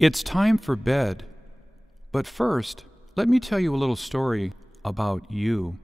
It's time for bed. But first, let me tell you a little story about you.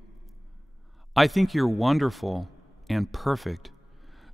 I think you're wonderful and perfect,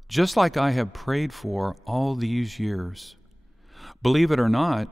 just like I have prayed for all these years. Believe it or not,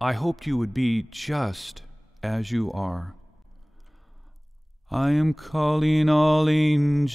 I hoped you would be just as you are. I am calling all angels.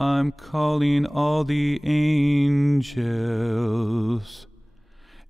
I'm calling all the angels.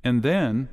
And then,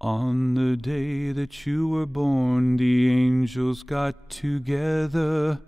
on the day that you were born, the angels got together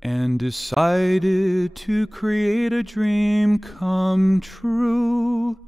and decided to create a dream come true.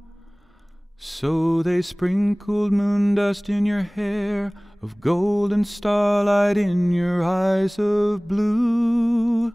So they sprinkled moon dust in your hair, of golden starlight in your eyes of blue.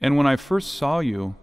And when I first saw you,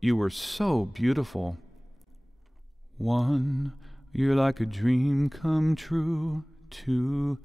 you were so beautiful. One, you're like a dream come true. Two,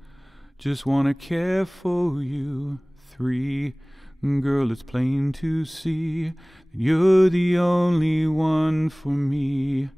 just wanna care for you. Three, girl, it's plain to see that you're the only one for me.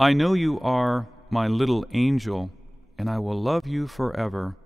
I know you are my little angel, and I will love you forever.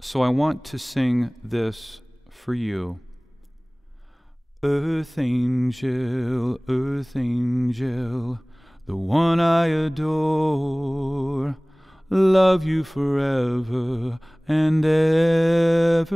So I want to sing this for you. Earth angel, earth angel, the one I adore, love you forever and evermore.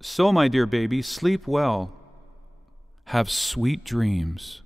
So, my dear baby, sleep well have sweet dreams.